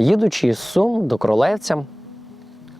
Їдучи із Сум до Кролевця,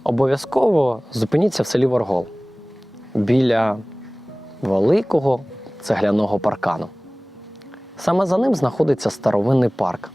обов'язково зупиніться в селі Воргол біля великого цегляного паркану. Саме за ним знаходиться старовинний парк,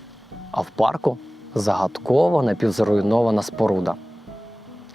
а в парку загадкова напівзруйнована споруда.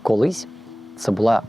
Колись це була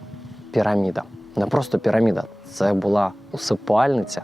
піраміда. Не просто піраміда, це була усипальниця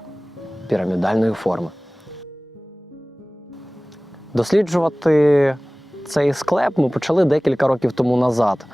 пірамідальної форми. Досліджувати цей склеп ми почали декілька років тому назад.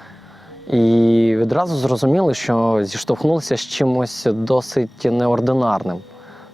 І відразу зрозуміли, що зіштовхнулися з чимось досить неординарним.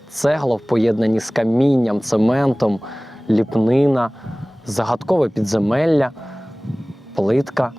Цегла в поєднанні з камінням, цементом, ліпнина, загадкове підземелля, плитка.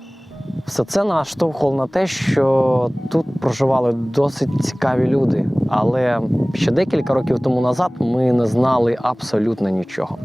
Все це наштовхувало на те, що тут проживали досить цікаві люди. Але ще декілька років тому назад ми не знали абсолютно нічого.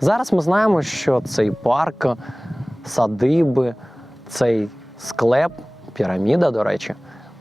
Зараз ми знаємо, що цей парк, садиби, цей склеп, піраміда, до речі,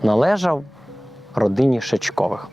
належав родині Шечкових.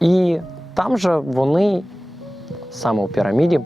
І там же вони, саме у піраміді,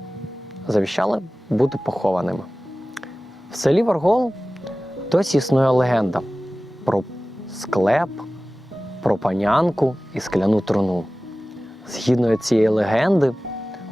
завіщали бути похованими. В селі Варгол досі існує легенда про склеп, про панянку і скляну труну. Згідно цієї легенди,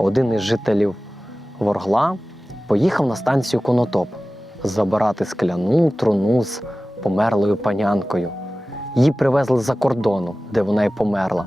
один із жителів Воргла поїхав на станцію Конотоп забирати скляну труну з померлою панянкою. Її привезли з-за кордону, де вона й померла,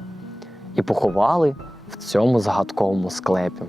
і поховали в цьому загадковому склепі.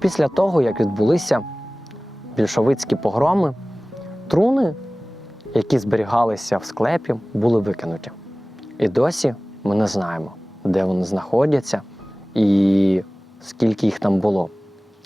Після того, як відбулися більшовицькі погроми, труни, які зберігалися в склепі, були викинуті. І досі ми не знаємо, де вони знаходяться і скільки їх там було.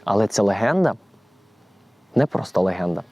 Але ця легенда не просто легенда.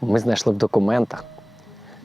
Ми знайшли в документах,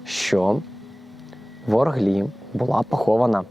що в Орглі була похована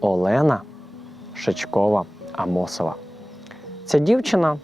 Олена Шечкова Амосова. Ця дівчина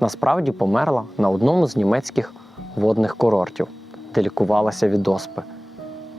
насправді померла на одному з німецьких водних курортів, де лікувалася від оспи.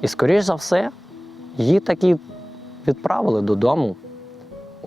І, скоріш за все, її таки відправили додому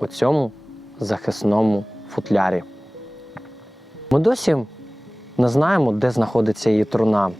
у цьому захисному футлярі. Ми досі не знаємо, де знаходиться її труна.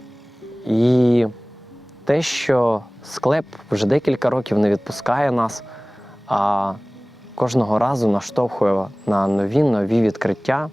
І те, що склеп вже декілька років не відпускає нас, а кожного разу наштовхує на нові нові відкриття.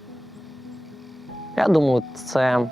Я думаю, це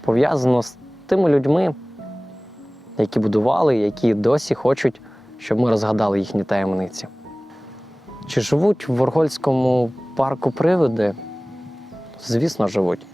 пов'язано з тими людьми, які будували, які досі хочуть, щоб ми розгадали їхні таємниці. Чи живуть в Воргольському парку привиди? Звісно, живуть.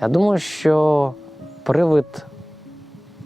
Я думаю, що привид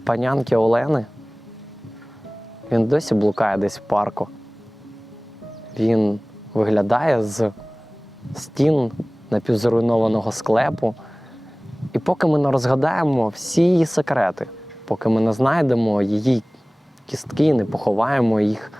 панянки Олени він досі блукає десь в парку. Він виглядає з стін напівзруйнованого склепу. І поки ми не розгадаємо всі її секрети, поки ми не знайдемо її кістки, не поховаємо їх,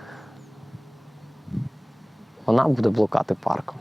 вона буде блукати парком.